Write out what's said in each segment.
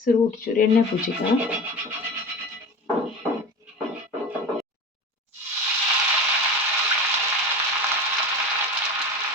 ಸುರುಟ್ ಚೂರು ಎಣ್ಣೆ ಪುಚಿಕ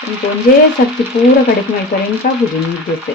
ಇಂಕ ಒಂಜೇ ಸರ್ತಿ ಪೂರ ಕಡೆಕ್ ಮೈಪರೆ ಎಂಕ ಆಪುಜಿ ನೀರ್ ದೋಸೆ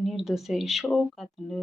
ನೀರ್ ದೋಸೆ ಶೋಕ್ ಆತುಂಡು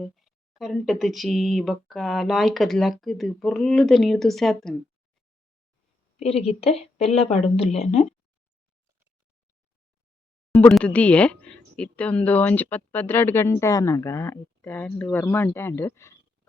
ಕರೆಂಟ್ ತಿಚ್ಚಿ ಬೊಕ್ಕ ಲಾಯ್ಕದ್ ಲಕ್ಕುದು ಪೊರ್ಲುದ ನೀರ್ ದೋಸೆ ಆತುಂಡು ಪೀರೆಗಿತ್ತೆ ಬೆಲ್ಲ ಪಾಡೊಂದುಲ್ಲೆನ್ ಬುಡ್ದು ದಿಯೆ ಇತ್ತೆ ಉಂದು ಒಂಜಿ ಪತ್ತ್ ಪದ್ರಡ್ ಗಂಟೆ ಆನಗ, ಇತ್ತೆ ಆಂಡ್ ವರ್ಮಂಟೆ ಆಂಡ್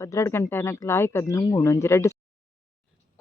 ಪದ್ರಾಡ್ ಗಂಟೆ ಆನಗ ಲಾಯ್ಕದ್ ನುಂಗುಂಡು ಒಂಜಿ ರಡ್ಡ್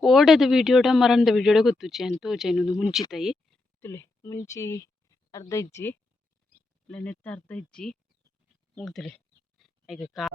ಕೋಡೆದ ವಿಡಿಯೋಡ ಮರಣ್ದ ವಿಡಿಯೋಡ ಗೊತ್ತುಜಿ ಅಂದ್ ತೋಜೊಂದುಂಡು ಮುಂಚಿತೈ. ತುಲೆ, ಮುಂಚಿ ಅರ್ಧ ಇಜ್ಜಿ ನೆತ್ತ ಅರ್ಧ ಇಜ್ಜಿ ಮುಗ್ದುಲೆ ಈಗ ಕಾ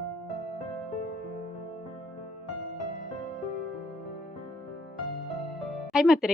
ಹಾಯ್ ಮತ್ತೆ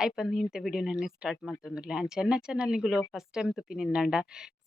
ರೆಗ್ಲಾ ಇಂಥ ಪಂದ್ ಇಂತ ವಿಡಿಯೋ ನೆನ್ನೆ ಸ್ಟಾರ್ಟ್ ಮಲ್ತೊಂದುಲ್ಲೆ ಅಂಚ ಚೆನ್ನ ಚಾನಲ್ ನಿಗುಲು ಫಸ್ಟ್ ಟೈಮ್ ತುಪ್ಪಿನಿಂದಾಂಡ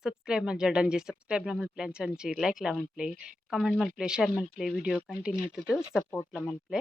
ಸಬ್ಸ್ಕ್ರೈಬ್ ಮಾಡಿ ಅಂಜಿ ಸಬ್ಸ್ಕ್ರೈಬ್ ಮಲ್ಪ್ಲೆ ಅಂಚಂಚಿ ಲೈಕ್ ಲ ಮಲ್ಪ್ಲೆ. ಕಮೆಂಟ್ ಮಲ್ಪ್ಲೆ ಶೇರ್ ಮಲ್ಪ್ಲೆ. ವಿಡಿಯೋ ಕಂಟಿನ್ಯೂ ಇತ್ತುದು ಸಪೋರ್ಟ್ ಲ ಮಲ್ಪ್ಲೆ.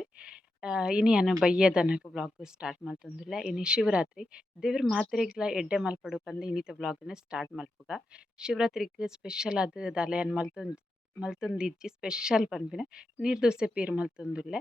ಇನಿ ಅನ್ನ ಬಯ್ಯದನಕ ವ್ಲಾಗ್ ಸ್ಟಾರ್ಟ್ ಮಾಡ್ತಂದಿಲ್ಲ ಇನಿ ಶಿವರಾತ್ರಿ. ದೇವ್ರ ಮಾತ್ರೆಗ್ಲ ಎಡ್ಡೆ ಮಲ್ಪಡು ಪಂದ್ ಇನ್ನಿತ ವ್ಲಾಗ್ನ ಸ್ಟಾರ್ಟ್ ಮಲ್ಪುಗ. ಶಿವರಾತ್ರಿಗ್ ಸ್ಪೆಷಲ್ ಆದ್ ದಾಲೆಯನ್ ಮಲ್ತೊಂದು ಮಲ್ತೊಂದಿಜ್ಜಿ ಸ್ಪೆಷಲ್ ಬಂದಿನ ನೀರು ದೋಸೆ ಪೀರ್ ಮಲ್ತೊಂದುಲ್ಲೆ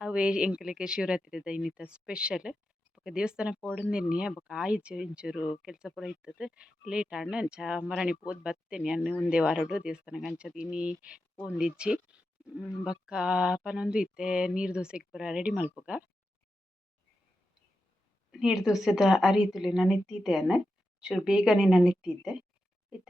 ಅವೇ ಎಂಕ್ಲೆಗ್ ಶಿವರಾತ್ರಿದ ಇನ್ನಿತ ಸ್ಪೆಷಲ್ ದೇವಸ್ಥಾನಗ್ ಪೋವೊಡುಂದೆನ್ನಿ ಬೊಕ ಆಯಿಜ್ಜಿ ಒಂಚೂರು ಕೆಲಸ ಪೂರ ಇತ್ತದು ಲೇಟ್ ಆಂಡ್ ಅಂಚ ಮರಣಿ ಪೋದು ಬತ್ತೇನೆ ಅನ್ನು ಒಂದೇ ವಾರಡ್ ದೇವಸ್ಥಾನಗ್ ಅಂಚದಿನಿ ಪೋಂದಿಜ್ಜಿ ಬೊಕ್ಕ ಪನೊಂದು ಇತ್ತೆ, ನೀರ್ ದೋಸೆಗ್ ಪೂರ ರೆಡಿ ಮಲ್ಪುಗ ನೀರ್ ದೋಸೆದ ಅರಿತುಲಿ ನನ ಅನ್ನ. ಚೂರು ಬೇಗನೆ ನನ ಇತ್ತೆ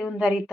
ಒಂದು ಅರಿತ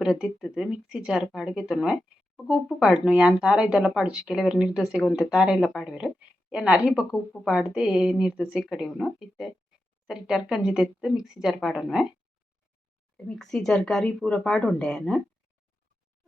ಪೂರ ತಿತ್ತುದು. ಮಿಕ್ಸಿ ಜಾರ್ ಪಾಡ್ದೆತೊನ್ವೆ ಬೊಕ ಉಪ್ಪು ಪಾಡ್ನು. ಯಾನ್ ತಾರ ಇದೆಲ್ಲ ಪಾಡುಚು. ಕೆಲವರು ನೀರು ನೀರ್ ಒಂದು ತಾರ ಎಲ್ಲ ಪಾಡ್ವೆರ್. ಯಾನ್ ಅರಿ ಬೊಕ್ಕ ಉಪ್ಪು ಪಾಡ್ದೆ ನೀರ್ ದೋಸೆ ಕಡಿಯೋನು. ಇತ್ತೆ ಸರಿ ಟರ್ಕಂಜಿ ತೆತ್ತು ಮಿಕ್ಸಿ ಜಾರ್ ಪಾಡೋನ್ವೆ ಮಿಕ್ಸಿ ಜಾರ್ ಅರಿ ಪೂರ ಪಾಡುಂಡೆ ಏನು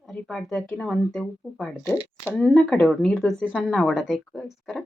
ಅರಿ ಪಾಡ್ದಕ್ಕಿನ ಒಂತೆ ಉಪ್ಪು ಪಾಡ್ದು ಸಣ್ಣ ಕಡೆಯೋಡು ನೀರು ದೋಸೆ ಸಣ್ಣ ಆವೊಡು ಅದಕ್ಕೋಸ್ಕರ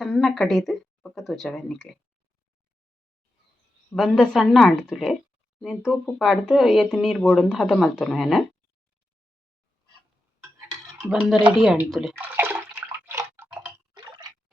ಸಣ್ಣ ಕಡೆದ್ ಬೊಕ ತೋಚವೆ ನಿಕ್ಲೆ ಬಂದ ಸಣ್ಣ ಆಂಡ್ ತುಲೆ ನೆನ್ ತೂಪು ಪಾಡ್ದ್ ಏತ್ ನೀರ್ ಬೋಡೊಂದು ಹದ ಮಲ್ತೊನ್ವೆನ್ ಬಂದ ರೆಡಿ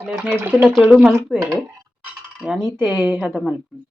ಆಂಡ್ ತುಲೆ ಕೆಲವೆರ್ ನೆಡ್ದುಲ ತೆಳು ಮಲ್ಪುವೆರ್. ಯಾನ್ ಈತೆ ಹದ ಮಲ್ಪುಂಡು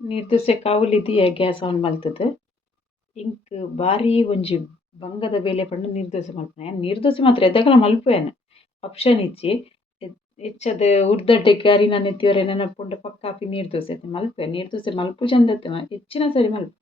ನೀರ್ ದೋಸೆ ದಿಯೆ ಗ್ಯಾಸ್ ಆನ್ ಮಲ್ತುದು. ಇಂಕ್ ಬಾರಿ ಒಂಜಿ ಬಂಗದ ಬೇಲೆ ಪಂಡು ನೀರ್ ದೋಸೆ ಮಲ್ಪುನ. ನೀರ್ ದೋಸೆ ಮಾತ್ರ ಎದಗಲ ಮಲ್ಪುವೆನ್. ಆಪ್ಷನ್ ಇಚ್ಚಿ. ಹೆಚ್ಚದ ಉರ್ದಡ್ಡೆಗ್ ಅರಿನ ನೆತ್ತಿಯೊರ ನೆನಪುಂಡ ಪಕ್ಕ ಆಪಿ ನೀರ್ ದೋಸೆ ಮಲ್ಪುವೆ. ನೀರ್ ದೋಸೆ ಮ, ಹೆಚ್ಚಿನ ಸರಿ ಮಲ್ಪು.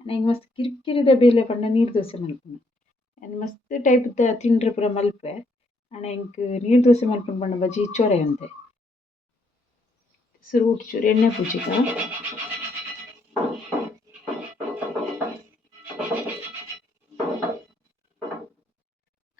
ನನಗ್ ಮಸ್ತ್ ಕಿರಿಕಿರಿದ ಬೇಲೆ ಪಂಡ ನೀರ್ ದೋಸೆ ಮಲ್ಪುನ. ಮಸ್ತ್ ಟೈಪ್ದ ತಿಂಡ್ರೆ ಪೂರ ಮಲ್ಪುವೆ. ಆಂಡ ಎಂಕ್ ನೀರ್ ದೋಸೆ ಮಲ್ಪುನ ಪಂಡ ಬಜಿ ಇಚ್ಚೊರೆ ಅಂತೆ ಸುರುಟ್ ಚೂರು ಎಣ್ಣೆ ಪುಚಿಕ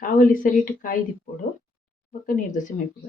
ಕಾವಲಿ ಸರಿಟ್ ಕಾಯಿ ದಿಪ್ಪೊಡು ಬೊಕ ನೀರ್ ದೋಸೆ ಮೈಪುಗ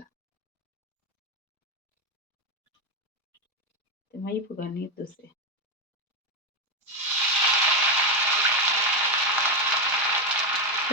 ಮೈಪುಗ ನೀರ್ ದೋಸೆ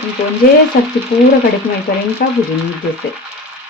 ಇಂಕ ಒಂಜೇ ಸರ್ತಿ ಪೂರ ಕಡೆಕ್ ಮೈಪರೆ ಎಂಕ ಆಪುಜಿ ನೀರ್ ದೋಸೆ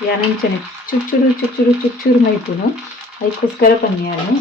ಯಾನ್ ಅಂಚನೆ ಚುಚ್ಚುರು ಚುಚ್ಚುರು ಚುಚ್ಚುರು ಮೈಪುನು ಐಕೋಸ್ಕರ ಪನ್ನಿ ಯಾನ್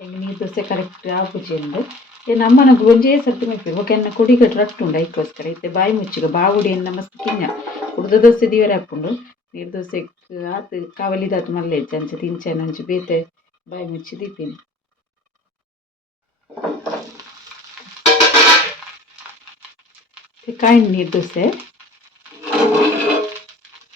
ಎಂಕ್ ನೀರ್ ದೋಸೆ ಕರೆಕ್ಟ್ ಆಪುಜಿ ಅಂದ್ ಏನ್ ಅಮ್ಮನಗ ಒಂಜೇ ಸರ್ತಿ ಮೈಪುವೆ ಬೊಕ ಎನ್ನ ಕುಡಿಗಡ್ ರಟ್ಟುಂಡು ಐಕೋಸ್ಕರ ಇತ್ತೆ ಬಾಯಿ ಮುಚ್ಚಿಗ ಬಾವುಡಿ ಎನ್ನ ಮಸ್ತ್ ಕಿನ್ನ ಉರ್ದು ದೋಸೆ ದಿವರೆ ಆಪುಂಡು ನೀರ್ ದೋಸೆಗ್ ಆತ್ ಕಾವಲಿದಾತ್ ಮಲ್ಲೆಜ್ಜಿ ಅಂಚ ತಿಂಚೆನೆ ಒಂಚಿ ಬೇತೆ ಬಾಯಿ ಮುಚ್ಚಿ ದೀಪಿನಿ ಕಾಯಿನ್ ನೀರ್ ದೋಸೆ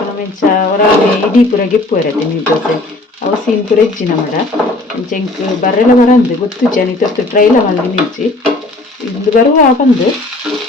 ನಮೆಂಚ ಒರಾವೆ ಇಡೀ ಪೂರ ಗೆಪ್ಪುವೆರತೆ ನೀರ್ ದೋಸೆ ಅವು ಸೀನ್ ಪೂರ ಇಜ್ಜಿನ ಮಡ ಅಂಚ ಎಂಕ್ ಬರ್ರೆಲ ಬರಂದ್ ಗೊತ್ತುಜಿ ಅನಿ ತೊತ್ತು ಟ್ರೈಲ ಮಲ್ದಿನಿಜ್ಜಿ ಇಂದು ಬರುವ ಬಂದು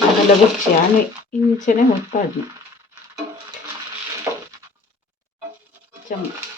ಅದೆಲ್ಲ ಗೊಚ್ಚಿ ಆನೆ ಇಂಚನೆ ಮುಟ್ಟಾದ್ನಿ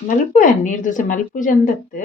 ಮಲ್ಪುವೆ ನೀರ್ ದೋಸೆ ಮಲ್ಪುಜಿ ಅಂದತ್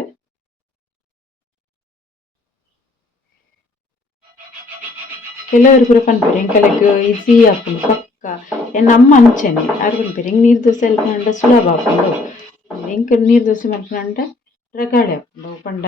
ಕೆಲವೆರ್ ಪೂರ ಪನ್ಪೆರ್ ಎಂಕಲೆಗ್ ಈಸಿ ಆಪುಂಡು ಪಕ್ಕ ಎನ್ನ ಅಮ್ಮ ಅಂಚನೆ ಆರ್ ಪನ್ಪೆರ್ ಎಂಕ್ ನೀರ್ ದೋಸೆ ಮಲ್ಪುನಂಡ ಸುಲಭ ಆಪುಂಡು ಎಂಕ್ ನೀರ್ ದೋಸೆ ಮಲ್ಪುನಂಡ ರಗಾಳೆ ಆಪುಂಡು ಅವು ಪಂಡ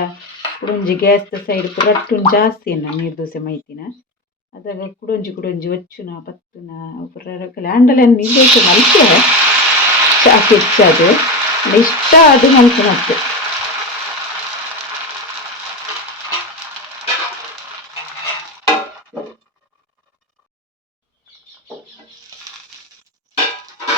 ಕುಡೊಂಜಿ ಗ್ಯಾಸ್ ದ ಸೈಡ್ ಪೂರ ರಟ್ಟುನ್ ಜಾಸ್ತಿ ಎನ್ನ ನೀರ್ ದೋಸೆ ಮೈತಿನ ಅದಾಗ ಕುಡೊಂಜಿ ಕುಡೊಂಜಿ ವಚ್ಚುನ ಪತ್ತುನ ಅವು ಪೂರ ರಗಾಳೆ ಆಂಡಲ ನೀರ್ ದೋಸೆ ಮಲ್ಪುವೆ ಚಾಕ್ ಹೆಚ್ಚಾದ್ ಇಷ್ಟ ಆದ್ ಮಲ್ಪುನತ್ತು ಒಂಜಿ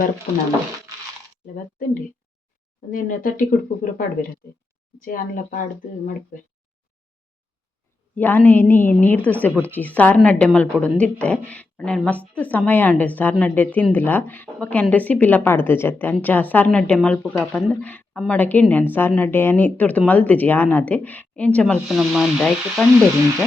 ಬರ್ಪುನಂದ ಅಲ್ಲ ಬತ್ತುಂಡಿ ಒಂದೇನು ತಟ್ಟಿ ಕುಡುಪು ಪೂರ ಪಾಡ್ಬೇರತ್ತೆ. ಚೇ ಅನ್ಲ ಪಾಡ್ದು ಮಡ್ಪೆ. ಯಾನೆ ನೀರ್ ನೀರು ದೋಸೆ ಬುಡ್ಚಿ, ಸಾರ್ನಡ್ಡೆ ಮಲ್ಪೊಡೊಂದಿತ್ತೆ ನಾನು ಮಸ್ತ್ ಸಮಯ ಆಂಡೆ, ಸಾರ್ನಡ್ಡೆ ತಿಂದಿಲ. ರೆಸಿಪಿ ರೆಸಿಪಿಲ ಪಾಡ್ದು ಜತೆ ಅಂಚ ಸಾರ್ನಡ್ಡೆ ಮಲ್ಪುಗ ಪಂದ್ ಅಮ್ಮಡ ಕೆಂಡೆ ಸಾರ್ನಡ್ಡೆ ಅನಿ ತುರ್ತು ಮಲ್ತಿಜಿ ಆನದೆ. ಎಂಚ ಮಲ್ಪುನಮ್ಮ ಅಂದ ಐಕೆ ಪಂಡೆರ್ ಇಂಚ.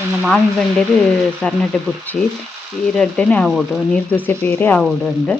ನಮ್ಮ ಮಾವಿನ ಪಂಡೆರ್ ಸಾರ್ನಡ್ಡೆ ಬುಡ್ಚಿ, ಈ ರಡ್ಡೆನೆ ಆವೊಡು, ನೀರು ದೋಸೆ ಬೇರೆ ಆವೊಡು ಅಂದ್.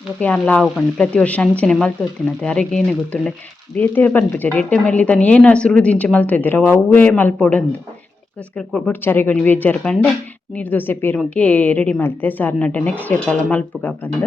ಬೊಕ ಯಾನ್ ಲಾವು ಪಂಡ್ ಪ್ರತಿ ವರ್ಷ ಅಂಚನೆ ಮಲ್ತೊತ್ತಿನತೆ ಅರೆಗೇನೆ ಗೊತ್ತುಂಡೆ ಬೇತೆ ಪನ್ಪುಜೆರ್ ಎಡ್ಡೆ ಮೇಲಿ ತನ ಏನ ಸುರುದಿಂಚಿ ಮಲ್ತೊಯ್ದೆರ್ ಅವು ಅವ್ವೇ ಮಲ್ಪೊಡು ಅಂದ್ ಅದಕ್ಕೋಸ್ಕರ ಬೊಡ್ಚರೆಗ್ ಒಂಜಿ ಬೇಜಾರ್ ಪಂಡೆ ನೀರು ದೋಸೆ ಪೇರುಗೆ ರೆಡಿ ಮಲ್ತೆ ಸಾರ್ನಡ್ಡೆ ನೆಕ್ಸ್ಟ್ ಏಪಲ ಮಲ್ಪುಗ ಪಂದ್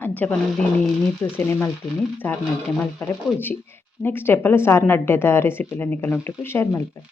ಅಂಚ ಪನ ಒಂದಿನಿ ನೀರು ದೋಸೆನೆ ಮಲ್ತಿನಿ ಸಾರ್ನಡ್ಡೆ ಮಲ್ಪರೆ ಪೋಜಿ ನೆಕ್ಸ್ಟ್ ಏಪಲ ಸಾರ್ನಡ್ಡೆದ ರೆಸಿಪಿಲ ನಿಕಲ್ನೊಟ್ಟುಗು ಶೇರ್ ಮಲ್ಪರೆ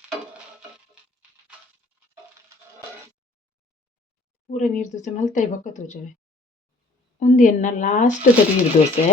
ಪೂರ ನೀರು ದೋಸೆ ಮಲ್ತೈ ಬೊಕ್ಕ ತೋಜವೆ ಉಂದು ಎನ್ನ ಲಾಸ್ಟ್ದ ನೀರು ದೋಸೆ.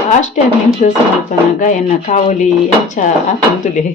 ಲಾಸ್ಟ್ ನೀರು ದೋಸೆ ಮಲ್ಪನಾಗ ಎನ್ನ ಕಾವೊಲಿ ಎಂಚ ಆತುಂತುಲೆ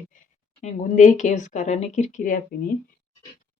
ಎಂಕ್ ಉಂದೇ ಕೇಸ್ಕರನೆ ಕಿರಿಕಿರಿ ಆಪಿನಿ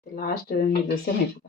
ಲಾಸ್ಟ್ ನೀರು ದೋಸೆ ಮಲ್ಪುಗ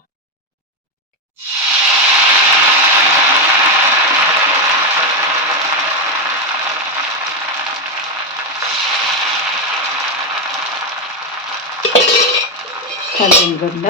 ಕಲ್ಲು ಬಂದ?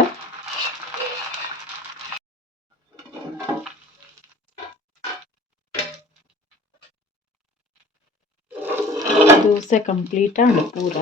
ದೋಸೆ ಕಂಪ್ಲೀಟ್ ಆಂಡ್ ಪೂರ.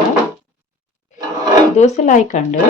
ದೋಸೆ ಲಾಯ್ಕಂಡು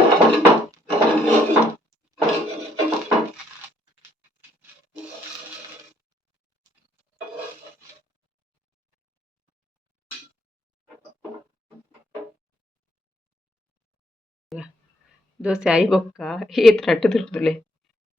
ದೋಸೆ ಐ ಬೊಕ್ಕ ಏತ್ ರಟ್ಟು ತಿರುಪುದುಲೆ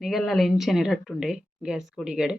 ನಿಗಲ್ಲ ಎಂಚನೆ ರಟ್ಟುಂಡೆ, ಗ್ಯಾಸ್ ಕುಡಿಗಡೆ.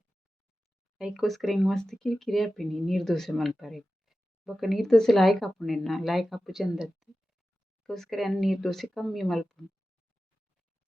ಐಕೋಸ್ಕರ ಹಿಂಗೆ ಮಸ್ತ್ ಕಿರಿಕಿರಿ ಹಾಪಿನಿ ನೀರು ದೋಸೆ ಮಲ್ಪರೆ. ಬೊಕ ನೀರ್ ದೋಸೆ ಲಾಯ್ಕ್ ಆಪುಂಡೆನ್ನ ಲಾಯ್ಕ್ ಆಪುಜಂದತ್ತ್ ಅದಕ್ಕೋಸ್ಕರ ಯಾನ್ ನೀರು ದೋಸೆ ಕಮ್ಮಿ ಮಲ್ಪುಂಡು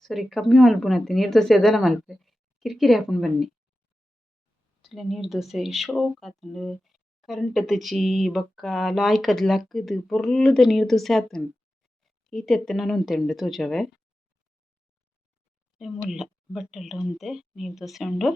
ಸಾರಿ ಕಮ್ಮಿ ಮಲ್ಪುನತ್ತಿ ನೀರು ದೋಸೆ ಅದೆಲ್ಲ ಮಲ್ಪೆ. ಕಿರಿಕಿರಿ ಆಪುಂಡು ಬನ್ನಿ. ನೀರು ದೋಸೆ ಶೋಕ್ ಆತುಂಡು. ಕರೆಂಟ್ ತಿಜಿ ಬೊಕ್ಕ ಲಾಯ್ಕದ್ ಲಕ್ಕದು ಬೊರ್ಲದ ನೀರು ದೋಸೆ ಆತುಂಡು. ಈತೆತ್ತ ನಾನು ಉಂತುಂಡು ತೋಜವೆ. ಮುಲ್ಲ ಬಟ್ಟಲ್ಡ ಒಂತೆ ನೀರು ದೋಸೆ ಉಂಡು.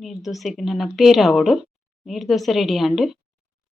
ನೀರು ದೋಸೆಗ್ ನನ್ನ ಪೇರ ಅವಡು ನೀರು ದೋಸೆ ರೆಡಿ ಆಂಡ್.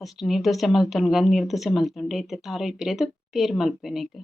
ಫಸ್ಟ್ ನೀರು ದೋಸೆ ಮಲ್ತೊನ್ಗ ನೀರು ದೋಸೆ ಮಲ್ತೊಂಡೆ ಇತ್ತೆ ತಾರ ಇಪ್ಪಿರೆಗ್ ಪೇರ್ ಮಲ್ಪೆನೆಗ್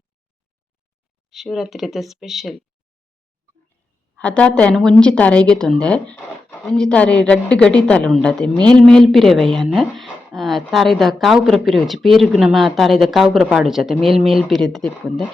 ಶಿವರಾತ್ರಿದ ಸ್ಪೆಷಲ್ ಹತಾತೆನ್ ಒಂಜಿ ತಾರೆಗ್ ತೊಂದೆ. ಒಂಜಿ ತಾರೆ ರಡ್ಡ್ ಗಡಿತಾಲ ಉಂಡತೆ ಮೇಲ್ ಮೇಲ್ ಪಿರೆವಯ್ಯಾನ್ ತಾರೆದ ಕಾವು ಪೂರ ಪಿರವುಜಿ ಪೇರುಗ್ ನಮ ತಾರೆದ ಕಾವು ಪೂರ ಪಾಡುಜತೆ. ಮೇಲ್ ಮೇಲ್ ಪಿರೆದ್ ತಿಪ್ಪುಂದೆ.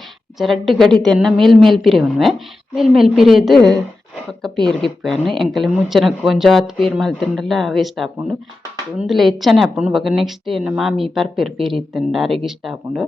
ರಡ್ಡ್ ಗಡಿತೆನ್ನ ಮೇಲ್ ಮೇಲ್ ಪಿರೆವುನ್ವೆ. ಮೇಲ್ ಮೇಲ್ ಪಿರೆದ್ ಪಕ್ಕ ಪೇರ್ಗ್ ಇಪ್ಪುವೆನ್ ಎಂಕಲೆ ಮುಂಚೆನಕ್ಕ್ ಒಂಜಾತ್ ಪೇರ್ ಮಲ್ತುಂಡಲ ವೇಸ್ಟ್ ಆಪುಂಡು ಉಂದುಲ ಹೆಚ್ಚನೆ ಆಪುಂಡು ಬೊಕ ನೆಕ್ಸ್ಟ್ ಎನ್ನ ಮಾಮಿ ಪರ್ಪೆರ್ ಪೇರ್ ಇತ್ತುಂಡು ಅರೆಗ್ ಇಷ್ಟ ಆಪುಂಡು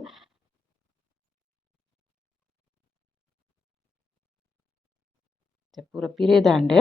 ಪೂರ ಪಿರೆದಾಂಡ್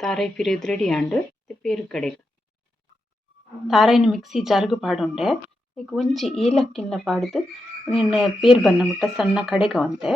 ತಾರೈ ಪಿರೆದ್ ರೆಡಿ ಆಂಡ್ ಪೇರ್ ಕಡೆಗ್ ತಾರೈನ್ ಮಿಕ್ಸಿ ಜಾರ್ಗ್ ಪಾಡುಂಡೆ ಐಕ್ ಒಂಜಿ ಏಲಕ್ಕಿನ್ಲ ಪಾಡ್ದ್, ನಿನ್ನೆ ಪೇರ್ ಬನ್ನ ಮುಟ್ಟ ಸಣ್ಣ ಕಡೆಗವಂತೆ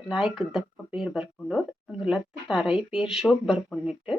ಲಾಯ್ಕ್ ದಪ್ಪ ಪೇರ್ ಬರ್ಪುಂಡು ಉಂದು ಲತ್ತ ತಾರಾಯಿ ಪೇರ್ ಶೋಕ್ ಬರ್ಪುಂಡು ನೆಟ್ಟ್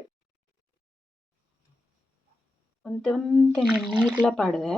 ಒಂತೆ ಒಂತೆನೆ ನೀರ್ಲ ಪಾಡ್ದೆ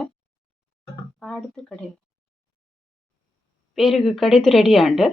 ಪಾಡ್ದ್ ಕಡೆ, ಪೇರುಗ್ ಕಡೆದ್ ರೆಡಿ ಆಂಡ್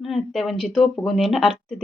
ನೆತ್ತೆ ಒಂಜಿ ತೋಪುಗು ಉಂದೆನ್ ಅರ್ತ್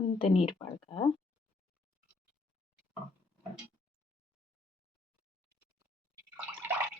ದೆಗೆತೊನುವೆನ್ ಒಂತೆ ನೀರ್ ಪಾಡ್ಕ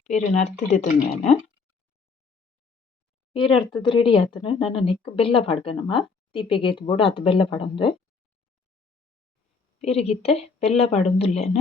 ಪೇರನ ಅರ್ತ್ ದೆತೊನುವೆನ್ ಪೇರ ಅರ್ತುದು ರೆಡಿ ಆತುಂಡ್ ನನ್ನ ನೆಕ್ಕ್ ಬೆಲ್ಲ ಪಾಡ್ಗ ನಮ ದೀಪೆಗ್ ಏತ್ ಬೋಡು ಆತ್ ಬೆಲ್ಲ ಪಾಡೊಂದು ಪೇರಿಗಿತ್ತೆ ಬೆಲ್ಲ ಪಾಡೊಂದುಲ್ಲೆನ್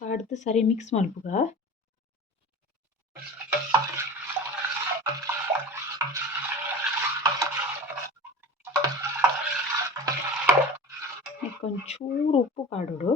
ಪಾಡ್ದ್ ಸರಿ ಮಿಕ್ಸ್ ಮಲ್ಪುಗ ಒಂಚೂರು ಉಪ್ಪು ಪಾಡುಡು.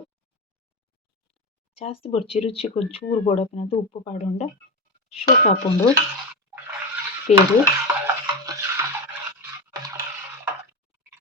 ಜಾಸ್ತಿ ಬೊಡ್ಚಿ ರುಚಿಗೆ ಒಂಚೂರು ಬೋಡಾಪಿನಂತ ಉಪ್ಪು ಪಾಡುಂಡ ಶೋಕ್ ಹಾಕೊಂಡು ಪೇರು.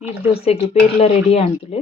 ನೀರು ದೋಸೆಗೆ ಪೇರ್ಲ ರೆಡಿ ಆಂಡ್ತುಲೆ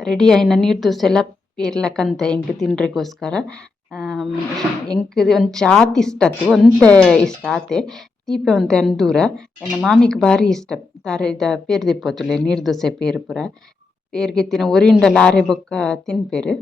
ರೆಡಿ ಆಯಿನ ನೀರು ದೋಸೆ ಎಲ್ಲ ಕಂತೆ ಎಂಕ್ ತಿನ್ರೆಗೋಸ್ಕರ. ಎಂಕ್ ಒಂದು ಚಾತ್ ಆತು ಒಂತೆ ಇಷ್ಟ ಆತೆ. ದೀಪೆ ಒಂತೆ ದೂರ ಎನ್ನ ಮಾಮಿಗ್ ಬಾರಿ ಇಷ್ಟ ತಾರೆದ ಪೇರ್ ದೆಪ್ಪೊತುಲೆ ನೀರ್ ದೋಸೆ ಪೇರ್ ಪೂರ ಪೇರ್ ಗೆತ್ತಿನ ಒರಿನ್ಲ ಲಾರೆ ಬೊಕ್ಕ ತಿನ್ಪೆರ್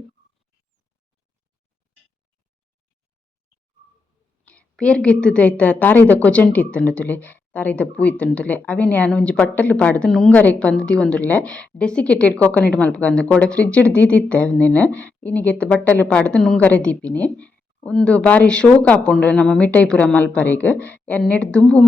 ಪೇರ್ ಗೆತ್ತುದು ಐತ ತಾರೆದ ಕೊಜಂಟಿ ಇತ್ತುಂಡು ತುಲೆ ತಾರೆದ ಪೂ ಇತ್ತುಂಡು ತುಲೆ ಅವೆನ್ ಯಾನ್ ಒಂಜಿ ಬಟ್ಟಲ್ ಪಾಡ್ದ್ ನುಂಗರೆಗ್ ಪಂದ್ ದಿವೊಂದುಲ್ಲೆ ಡೆಸಿಕೇಟೆಡ್ ಕೊಕೊನಟ್ ಮಲ್ಪುಗಂದ್ ಕೊಡೆ ಫ್ರಿಡ್ಜ್ಡ್ ದೀದಿತ್ತೆ ಉಂದೆನ್ ಇನಿಗೆತ್ ಬಟ್ಟಲ್ ಪಾಡ್ದ್ ನುಂಗರೆ ದೀಪಿನಿ ಉಂದು ಬಾರಿ ಶೋಕ್ ಆಪುಂಡು ನಮ ಮಿಠಾಯಿ ಪೂರ ಮಲ್ಪರೆಗ್. ಯಾನ್ ನೆಟ್ಟ್ ದುಂಬು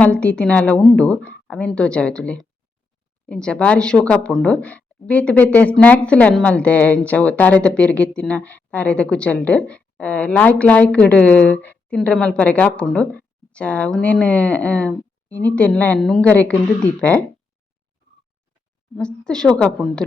ಉಂಡು ಅವೆನ್ ತೋಜಾವೆ ತುಲೆ ಇಂಚ ಬಾರಿ ಶೋಕ್ ಆಪುಂಡು ಬೇತೆ ಬೇತೆ ಸ್ನ್ಯಾಕ್ಸ್ ಲ ಮಲ್ದೆ, ಇಂಚ ತಾರೆದ ಪೇರ್ ಗೆತ್ತಿನ, ತಾರೆದ ಕುಜಲ್ಡ್. ಲಾಯ್ಕ್ ಲಾಯ್ಕ್ ಡ್ ತಿಂಡ್ರೆ ಮಲ್ಪರೆಗ್ ಆಪುಂಡು. ಇಂಚ ಉಂದೆನ್ ಇನಿತೆನ್ಲ ಯಾನ್ ನುಂಗರೆಗಿಂದ್ ದೀಪೆ. ಮಸ್ತ್ ಶೋಕ್ ಆಪುಂಡು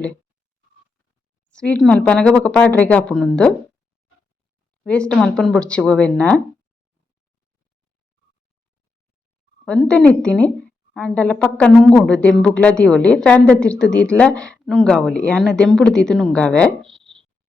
ಸ್ವೀಟ್ ಮಲ್ಪನಗ ಬೊಕ ಪಾಡ್ರೆಗ್ ಆಪುಂಡು ವೇಸ್ಟ್ ಮಲ್ಪುಂಡು ಬುಡ್ಚಿ ಒವೆನ್ನ ನಿತ್ತಿನಿ. ಆಂಡಲ ಪಕ್ಕ ನುಂಗುಂಡು ದೆಂಬುಗ್ಲ ದೀವೊಲಿ ಫ್ಯಾನ್ ದ ಇದ್ಲ ನುಂಗಾವಲಿ ಯಾನ್ ದೆಂಬುಡು ದೀದ್ ನುಂಗಾವೆ.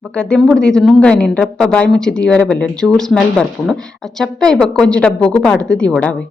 ಬೊಕ ದೆಂಬುಡು ನುಂಗಾಯ್ ನಿನ್ ರಪ್ಪ ಬಾಯಿ ಮುಚ್ಚಿ ದೀವರೆ ಬಲ್ಲಿ ಚೂರು ಸ್ಮೆಲ್ ಬರ್ಪುಂಡು. ಆ ಚಪ್ಪೆ ಬೊಕ ಒಂಜಿ ಡಬ್ಬೊಗು ಪಾಡ್ದು ದಿವೊಡು ದೆಂಬುಡ್ದು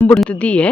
ದೆಂಬುಡ್ದ್ ದಿಯೆ.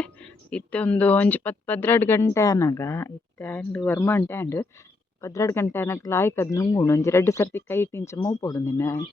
ಇತ್ತೆ ಉಂದು ಒಂಜಿ ಪತ್ ಪದ್ರೆಡ್ ಗಂಟೆ ಆನಗ ಇತ್ತೆ ಆ್ಯಂಡ್ ಆಂಡ್ ಪದ್ರಾಡ್ ಗಂಟೆ ಆನಗ ಲಾಯ್ಕ್ ಅದ್ ನುಂಗುಂಡು ಒಂಜಿ ರಡ್ಡ್ ಸರ್ತಿ ಕೈಟ್ ಇಂಚ ಮೋಪೊಡು ಉಂದೆನ್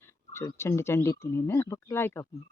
ಚಂಡಿ ಚಂಡಿ ಇತ್ತಿನಿನ್ ಬೊಕ ಲಾಯ್ಕ್ ಆಪುಂಡು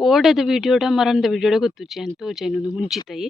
ಕೋಡೆದ ವಿಡಿಯೋಡ ಮರಣ್ದ ವಿಡಿಯೋಡ ಗೊತ್ತಿಜ್ಜಿ ಅಂದ್ ತೋಜೆನಿಂದು ಮುಂಚಿತೈ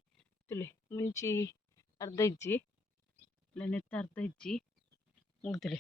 ತುಲೆ, ಮುಂಚಿ ಅರ್ಧ ಇಜ್ಜಿ. ನೆತ್ತ ಅರ್ಧ ಇಜ್ಜಿ. ಮುಗ್ದೆರ್.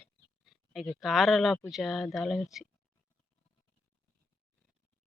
ಐಕ್ ಕಾರಲ ಪೂಜ, ದಾಲ ಉಚ್ಚಿ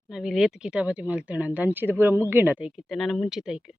ನವಿಲ್ ಏತ್ ಕಿತಾಪತಿ ಮಲ್ತುಂಡು ಅಂಚಿದ್ ಪೂರ ನನ ಮುಂಚಿತೈಕ್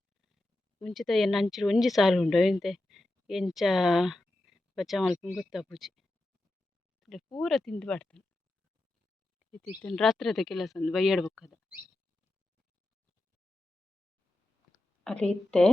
ಮುಂಚಿತ ಎನ್ನ ಅಂಚಿಡ್ ಒಂಜಿ ಸಾಲು ಉಂಡು ಎಂತೆ. ಎಂಚ ಬಚ್ಚ ಮಲ್ಪುಂಡು ಗೊತ್ತಾಪುಜಿ ಪೂರ ತಿಂದು ಬಾಡ್ತಾನೆ ಇತ್ತಿತ್ತೆನ್ ರಾತ್ರಿದ ಕೆಲಸ ಉಂದು ಬೈಯಾಡ್ಬೇಕದ ಬೊಕ್ಕದ ಅಲೆ ಇತ್ತೆ,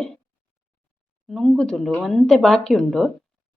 ನುಂಗುದುಂಡು, ಒಂತೆ ಬಾಕಿ ಉಂಡು.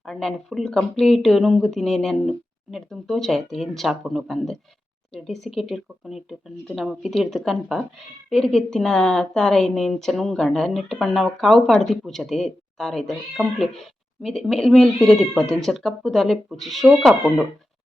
ಆಂಡ ನಾನು ಫುಲ್ ಕಂಪ್ಲೀಟ್ ನುಂಗುದಿನೇನೆ ನೆಟ್ಟ್ ದುಂಬು ತೋಜಾಯತೆ ಎಂಚ ಆಪುಂಡು ಪಂದ್ ಡೆಸಿಕೇಟೆಡ್ ಕೊಕೊನಟ್ ಪಂದ್ ನಮ್ಮ ಪಿದಿಡ್ದು ಕನ್ಪ ಬೇರೆಗೆತ್ತಿನ ಗೆತ್ತಿನ ತಾರೆಯಿನ್ ಇಂಚ ನುಂಗಂಡ, ನೆಟ್ಟ್ ಅವು ಕಾವು ಪಾಡ್ದಿ ದಿಪ್ಪುಜತೆ ತಾರೆದ ಕಂಪ್ಲೀಟ್ ಮಿದೆ, ಮೇಲ್ ಮೇಲ್ ಪಿರ ದಿಪ್ಪುಜಿ ಅಂಚಾದ್ ಕಪ್ಪು ದಾಲ ಇಪ್ಪುಜಿ ಶೋಕ್ ಆಪುಂಡು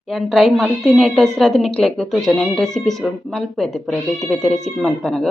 ಯಾನ್ ಟ್ರೈ ಮಲ್ತಿನಿ ಎಡ್ಡೆ ಅದ್ ನಿಕ್ಲೆಗ್ ತೋಜೋಂಡು ರೆಸಿಪಿಸ್ ರೆಸಿಪೀಸ್ ಮಲ್ಪುವೆತೆ ಪೂರ, ಬೇತೆ ಬೇತೆ ರೆಸಿಪಿ ಮಲ್ಪನಗ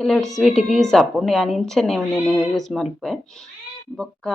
ಕೆಲವು ಸ್ವೀಟಿಗೆ ಯೂಸ್ ಆಪುಂಡು ಯಾನ್ ಇಂಚನೆ ಒಂದೇನು ಯೂಸ್ ಮಲ್ಪುವೆ ಬೊಕ್ಕ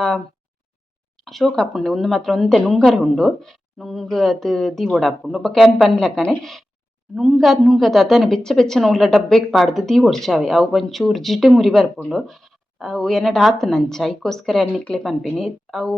ಶೋಕ್ ಆಪುಂಡು ಉಂದು ಮಾತ್ರ ಒಂದೇ ನುಂಗರೆ ಉಂಡು. ನುಂಗ ಅದ್ ದೀವೊಡು ಆಪುಂಡು ಬೊಕ್ಕ ಏನು ಪನ್ಲೆಕ್ಕನೆ ನುಂಗಾದ್, ನುಂಗದ, ಅದನ್ನು ಬೆಚ್ಚ ಬೆಚ್ಚನ ಉಲ್ಲ ಡಬ್ಬೆಗ್ ಪಾಡ್ದ್ ದೀವೊಡು ಚಾವೆ. ಅವು ಒಂಚೂರು ಜಿಡ್ಡ್ ಮುರಿ ಬರ್ಪುಂಡು. ಅವು ಎನ್ನಡ ಆತುಂಡು ಅಂಚ ಐಕೋಸ್ಕರ ಯಾನ್ ನಿಕ್ಲೆ ಪನ್ಪಿನಿ. ಅವು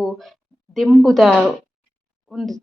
ದೆಂಬುದ ಉಂದು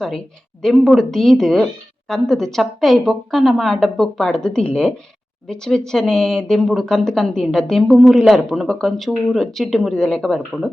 ಸಾರಿ ದೆಂಬುಡು ದೀದ್ ಕಂತುದು ಚಪ್ಪೆ ಐ ಬೊಕ್ಕ ನಮ ಡಬ್ಬೊಗ್ ಪಾಡ್ದ್ ದೀಲೆ, ಬೆಚ್ಚ ಬೆಚ್ಚನೆ ದೆಂಬುಡು ಕಂತ್ ಕಂತಿಂಡ ದೆಂಬು ಮುರಿಲ ಅರ್ಪುಂಡು ಬೊಕ ಒಂಚೂರು ಜಿಡ್ಡ್ ಮುರಿದ ಲೆಕ ಬರ್ಪುಂಡು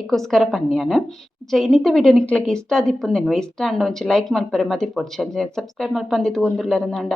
ಐಕೋಸ್ಕರ ಪನ್ನಿ ಯಾನ್ ಇಂಚ ಇನ್ನಿತ ವಿಡಿಯೋ ನಿಕ್ಲೆಗ್ ಇಷ್ಟ ಆದಿಪ್ಪುಂದೆನ್ವೆ ಇಷ್ಟ ಆಂಡ ಒಂಚಿ ಲೈಕ್ ಮಲ್ಪರೆ ಮದಿಪ್ಪೊಡು ಅಂಚ ಸಬ್ಸ್ಕ್ರೈಬ್ ಮಲ್ಪಂದಿತ್ತು ತೂವೊಂದುಲ್ಲೆರ್ ಆಂಡ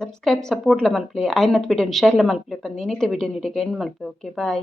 ಸಬ್ಸ್ಕ್ರೈಬ್ ಸಪೋರ್ಟ್ ಸಪೋರ್ಟ್ಲ ಮಲ್ಪಲೆ ಆಯ್ನತ್ ವಿಡಿಯೋನ್ ಶೇರ್ಲ ಮಲ್ಪಲೆ ಪಂದ್ ಇನ್ನಿತ ವಿಡಿಯೋ ನಿಡೆಗ್ ಎಂಡ್ ಮಲ್ಪೆ ಓಕೆ ಬಾಯ್